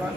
아